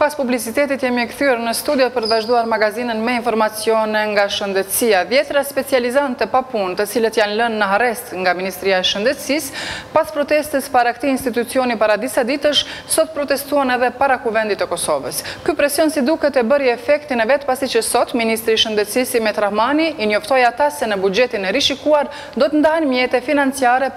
Pas publicitetit jemi kthyer në studio për të vazhduar magazinën me informacione nga shëndetësia. Dhjetra specializantë të papunë, të cilët janë lënë në harresë nga Ministria e Shëndetësisë, pas protestës para këtij institucioni para disa ditësh, sot protestuan edhe para Kuvendit të Kosovës. Ky presion si duket e bëri efektin e vet pasi që sot ministri i Shëndetësisë Imet Rrahmani i njoftoi ata se në buxhetin e rishikuar do të ndahen mjete financiare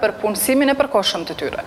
për punësimin e përkohshëm të tyre.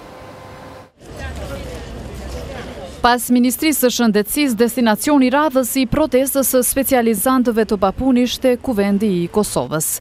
Pas Ministrisë së Shëndetësisë, destinacioni i radhës i protestës së specializantëve të papunë ishte Kuvendi i Kosovës.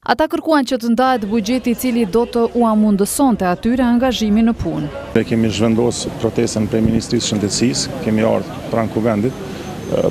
Ata kërkuan që të ndahet buxheti i cili do t'ua mundësonte atyre angazhimin në punë. Ne kemi zhvendos protestën prej Ministrisë së Shëndetësisë, kemi ardh pranë Kuvendit,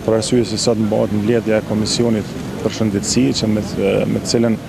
për arsye se sot mbahet mbledhja e Komisionit për Shëndetësi, që me të cilën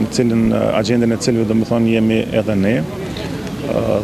në cilën agjendën e cilëve domethënë jemi edhe ne,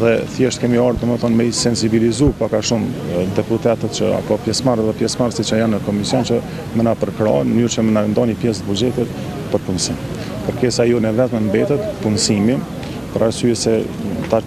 dhe thjesht kemi ardh domethënë me i sensibilizu pak a shumë deputetët që apo pjesëmarrë dhe pjesëmarrësit që janë në komision që me na përkrah, në mënyrë që me na nda një pjesë të buxhetit për punësim. Kërkesa jonë e vetme mbetet punësimi, për arsye se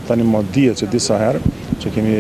tanimë dihet që disa herë, që kemi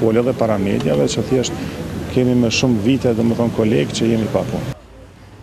folë edhe para mediave, që thjesht kemi me shumë vite domethënë kolegë që jemi pa punë.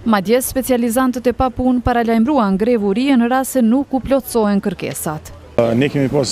Madje, specializantët e papunë paralajmëruan grevë urie në rast se nuk u plotësohen kërkesat. Ne kemi pas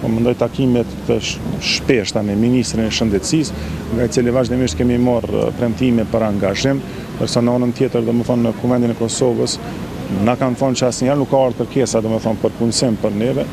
po mendoj takime të shpeshta me ministrin e Shëndetësisë, nga i cili vazhdimisht kemi marrë premtime për angazhim, ndërsa në anën tjetër, domethënë në Kuvendin e Kosovës na kanë thënë që asnjëherë nuk ka ardh kërkesa, domethënë për punësim për neve.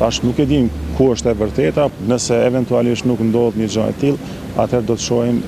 Tash nuk e dimë ku është e vërteta, nëse eventualisht nuk ndodh një gjë e tillë, Atëherë do të shohim,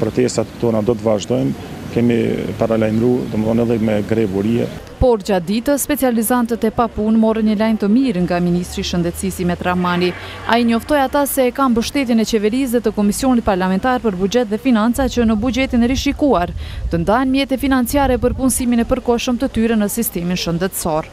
protestat tona do të vazhdojnë, kemi paralajmëru, domethënë edhe me grevë urie. Por gjatë ditës, specializantët e papunë morën një lajm të mirë nga ministri i Shëndetësisë Imet Rrahmani. Ai njoftoi ata se e ka mbështetjen e Qeverisë dhe të Komisionit Parlamentar për Buxhet dhe Financa që në buxhetin e rishikuar të ndahen mjete financiare për punësimin e përkohshëm të tyre në sistemin shëndetësor.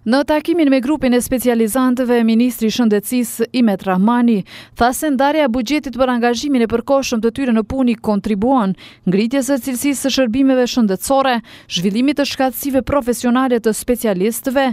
Në takimin me grupin e specializantëve, Ministri i Shëndetësisë, Imet Rrahmani, tha se ndarja e buxhetit për angazhimin e përkohshëm të tyre në punë i kontribuon ngritjes së cilësisë së shërbimeve shëndetësore, zhvillimit të shkathtësive profesionale të specialistëve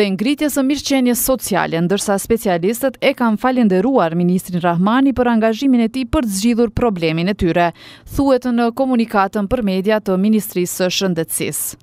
dhe ngritjes së mirëqenies sociale, ndërsa specialistët e kanë falënderuar ministrin Rrahmani për angazhimin e tij për të zgjidhur problemin e tyre, thuhet në komunikatën për media të Ministrisë së Shëndetësisë.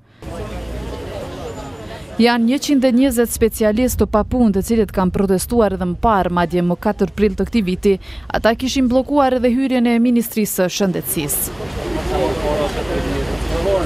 Janë njëqind e njëzet specialistë të papunë të cilët kanë protestuar edhe më parë, madje më katër prill të këtij viti, ata kishin bllokuar edhe hyrjen e Ministrisë së Shëndetësisë.